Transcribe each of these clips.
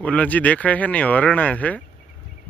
ઓલા જે દેખાય છે ને હરણા છે.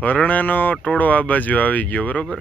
હરણાનો ટોળો આ બાજુ આવી ગયો, બરોબર?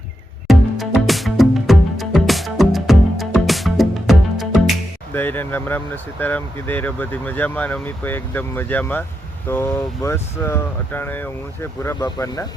દૈરન રામ રામ ને સીતારામ, કી રહ્યો બધી મજામાં અને અમી પણ એકદમ મજામાં. તો બસ અટાણે હું છે ભૂરા બાપાના.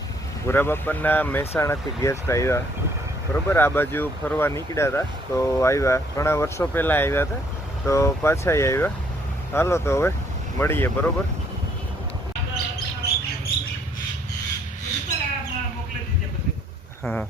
ભૂરા બાપાના મહેસાણાથી ગેસ્ટ આવ્યા. બરોબર, આ બાજુ ફરવા નીકળ્યા હતા. તો આવ્યા, ઘણા વર્ષો પહેલાં આવ્યા હતા. તો પાછા આવ્યા. હાલો તો હવે, મળીએ, બરોબર? હા.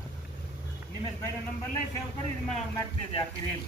નિમેશભાઈનો નંબર લઈ સેવ કરી નાખી દેજે આખી રેલ.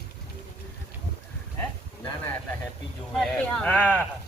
ના ના એટલે હેપી જોવું હા.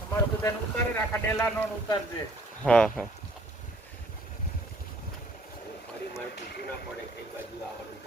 તમારું બધાને ઉતારે ને આખા ડેલાનો ને ઉતારજે. હા હા. ફરી મારે પૂછવું ના પડે કઈ બાજુ આવવાનું.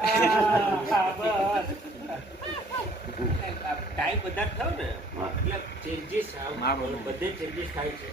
ટાઈમ બધા થયો ને. એટલે ચેન્જીસ બધે ચેન્જીસ થાય છે.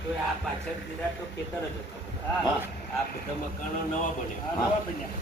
તો આ પાછળ દીધા તો ખેતર જ હતા હા. આ બધા મકાનો નવા બન્યા હા, નવા બન્યા.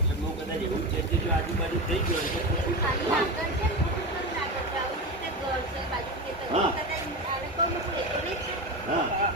એટલે હું કદાચ એવું ચેન્જીસ જો આજુબાજુ થઈ ગયો છે છે. છે, છે. હા. કદાચ આને કહું ને કોઈ એટલું નહીં છે. હા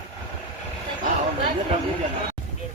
તો તો ઊભા છે ને.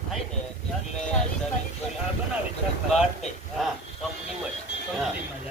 થાય ને એટલે સર્વિસ હા, બનાવી જ રાખતા. બહાર નહીં કંપનીમાં જ. કંપનીમાં જ,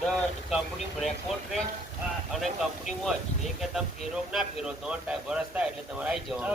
દર રહે હા. અને કંપનીમાં જ એ કે તમે ફેરો ના ફેરો ત્રણ ટાઈમ વરસ થાય એટલે તમારે આવી જવાનું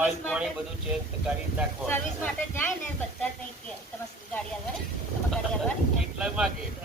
ઓઇલ પાણી માટે બધું ચેક કરી નાખો સર્વિસ માટે જાય ને બધા જ નહીં કે તમારી ગાડી એટલા માંગે કે.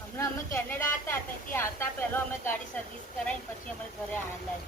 હમણાં અમે કેનેડા હતા ત્યાંથી આવતા પહેલો અમે ગાડી સર્વિસ કરાવી પછી અમે ઘરે આણંદ લાવી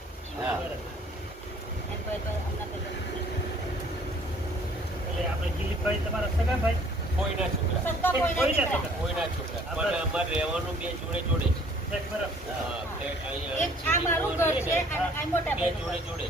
આપણે દિલીપભાઈ તમારા સગા ભાઈ કોઈના છોકરા. સગા કોઈ કોઈને કોઈના છોકરા. પણ અમારે રહેવાનું બે જોડે જોડે જ. એક બરફ. હા, flat અહીંયા એક આ મારું ઘર છે અને આ મોટા બે જોડે જોડે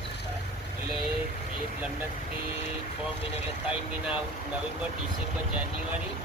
એટલે એક લંડનથી છ મહિના એટલે ત્રણ મહિના આવું નવેમ્બર ડિસેમ્બર જાન્યુઆરી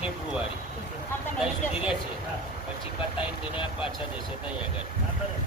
ફેબ્રુઆરી. ત્યાં સુધી રહેશે. પછી ત્રણ મહિના પાછા જશે ત્યાં આગળ હા, બરફ.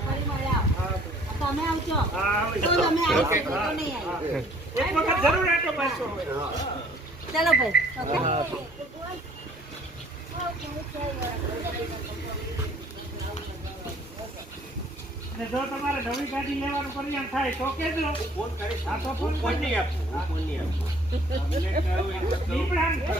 ફરી મળ્યા આવો. તમે આવજો. તો તમે આવી શકો તો નહીં આવી. એક વખત જરૂર આટો પાછો. ચાલો ભાઈ ઓકે? જો તમારે નવી ગાડી લેવાનું પરિણામ થાય તો કેજો. ફોન કરીશ હા, તો ફોન ફોન નહીં આપું. ફોન નહીં આપું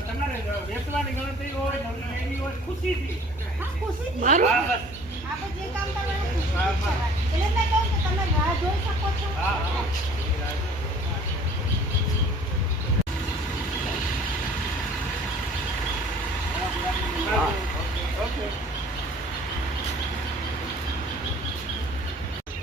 તમારે વેચવાની ગણતરી હોય તમને એની હોય ખુશીથી. હા ખુશી હા બસ આપણે જે કામ કરવાનું હા, હા. એટલે મેં કહું કે તમે રાહ જોઈ શકો છો હા, હા.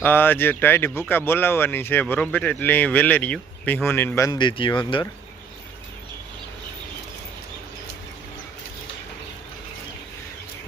આ જે ટાઈટ ભૂકા બોલાવવાની છે, બરોબર? એટલે વેલેરિયું પીહોની બાંધી દીધી અંદર.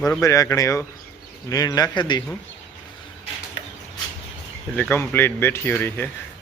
બરોબર આગળ નીણ નાખી દી હું. એટલે કમ્પ્લીટ બેઠી રહી છે.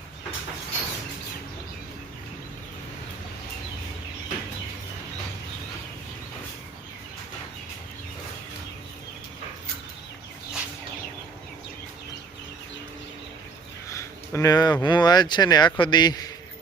અને હું આજ છે ને આખો દી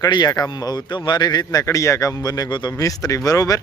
કડિયા કામમાં આવું તો મારી રીતના કડિયા કામ બને ગયો તો મિસ્ત્રી, બરોબર?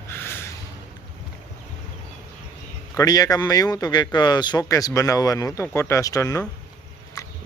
કડિયા કામમાં એવું હતું કે શોકેસ બનાવવાનું હતું કોટા સ્ટોનનું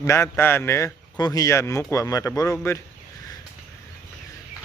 દાંતા ને ખોહિયાન મૂકવા માટે, બરોબર?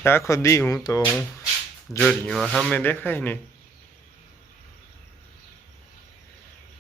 આખો દી હું તો હું જોર્યું સામે દેખાય ને.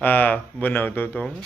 આ બનાવતો હતો હું.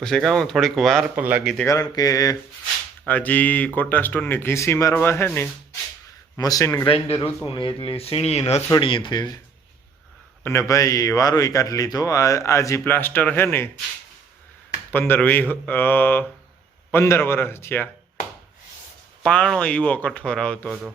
પછી કાં થોડીક વાર પણ લાગી હતી. કારણ કે આ કોટા સ્ટોનની ઘીસી મારવા છે ને, મશીન ગ્રાઇન્ડર હતું ને, એટલે સીણી ને હથોડીથી જ અને ભાઈ વારોય કાઢી લીધો. આ આ જે પ્લાસ્ટર છે ને, પંદર વી પંદર વર્ષ થયા. પાણો એવો કઠોર આવતો હતો.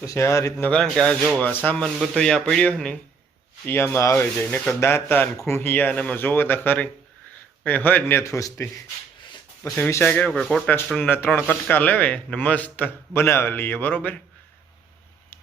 પછી આ રીતનો કારણ કે આ જો આ સામાન બધો અહીંયા પડ્યો ને એ આમાં આવે જાય. નકર દાંતા ને ખૂંહિયા ને એમાં જોવો તો ખરી. કંઈ હોય જ ને થૂસતી પછી વિચાર કર્યો કે કોટા સ્ટોનના ત્રણ કટકા લેવે ને મસ્ત બનાવી લઈએ, બરોબર?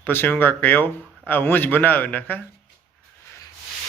પછી હું કાંક એવું, આ હું જ બનાવી નાખા.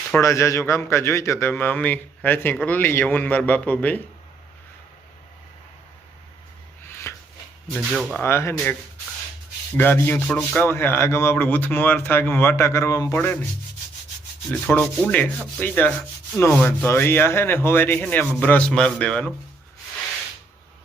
થોડા જાજુ કામકાજ જોઈતો તો એમાં અમી આઈ થિંક કરી લઈએ, હું મારા બાપુ ભાઈ ને જો આ હે ને એક ગાદીયું થોડુંક કામ હે આગમાં આપણે ઉથમવાર થાય, આગમ વાટા કરવામાં પડે ને. એટલે થોડોક ઉડે પૈદા ન વાંધો હવે એ આ હે ને, હવારી છે ને આમ બ્રશ મારી દેવાનું.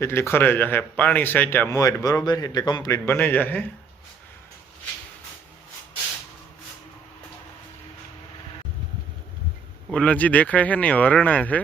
એટલે ખરે જાહે પાણી સાચ્યા મોર બરોબર? એટલે કમ્પ્લીટ બની જાહે. ઓલા જે દેખાય છે ને, હરણા છે.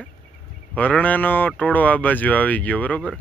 હરણાનો ટોળો આ બાજુ આવી ગયો, બરોબર?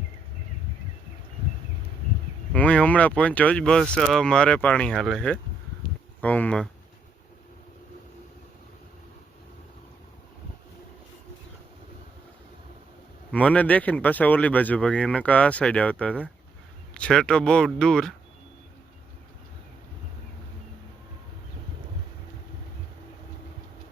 હું હમણાં પહોંચ્યો જ, બસ મારે પાણી હાલે છે ઘઉંમાં મને દેખીને પાછા ઓલી બાજુ ભાગી નકા આ સાઈડ આવતા હતા. છે તો બહુ દૂર.